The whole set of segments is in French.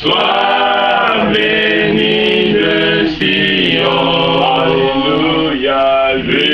Sois béni de Sion. Alléluia. Le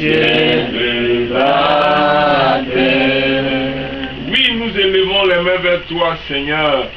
ciel et la terre. Oui, nous élevons les mains vers toi, Seigneur.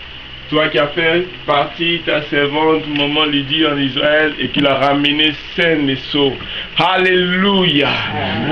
Toi qui as fait partie ta servante, maman Lydie en Israël et qui l'a ramené saine et sauve. Alléluia.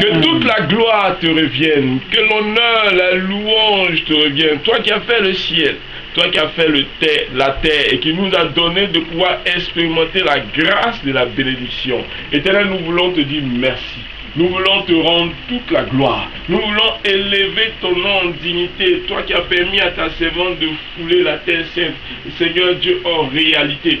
Que toute la gloire te revienne. Que l'honneur, la louange te revienne. Toi qui as fait le ciel. Toi qui as fait le terre, la terre et qui nous a donné de pouvoir expérimenter la grâce de la bénédiction. Éternel, nous voulons te dire merci. Nous voulons te rendre toute la gloire. Nous voulons élever ton nom en dignité. Toi qui as permis à ta servante de fouler la terre sainte. Seigneur Dieu, en réalité,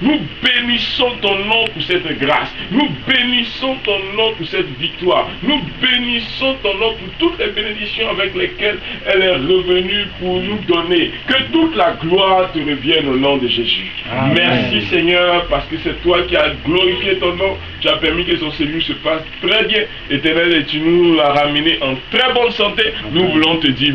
nous bénissons ton nom pour cette grâce. Nous bénissons ton nom pour cette victoire. Nous bénissons ton nom pour toutes les bénédictions avec lesquelles elle est revenue pour nous donner. Que toute la gloire te revienne au nom de Jésus. Amen. Merci Seigneur parce que c'est toi qui as glorifié ton nom. Tu as permis que son séjour se passe très bien. Éternel, et tu nous l'as ramené en très bonne santé? Nous voulons te dire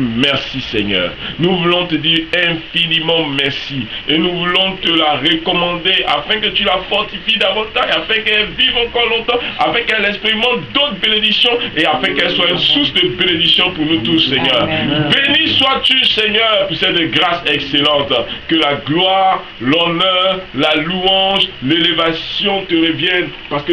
merci Seigneur. Nous voulons te dire infiniment merci. Et nous voulons te la recommander afin que tu la fortifies davantage, afin qu'elle vive encore longtemps, afin qu'elle expérimente d'autres bénédictions et afin qu'elle soit une source de bénédiction pour nous tous Seigneur. Amen. Béni sois-tu Seigneur pour cette grâce excellente. Que la gloire, l'honneur, la louange, l'élévation te reviennent parce que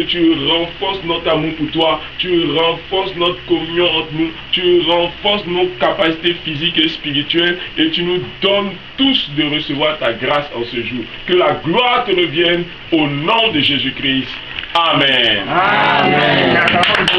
tu renforces notre amour pour toi, tu renforces notre communion entre nous, tu renforces nos capacités physiques et spirituelles et tu nous donnes tous de recevoir ta grâce en ce jour. Que la gloire te revienne au nom de Jésus-Christ. Amen. Amen. Amen.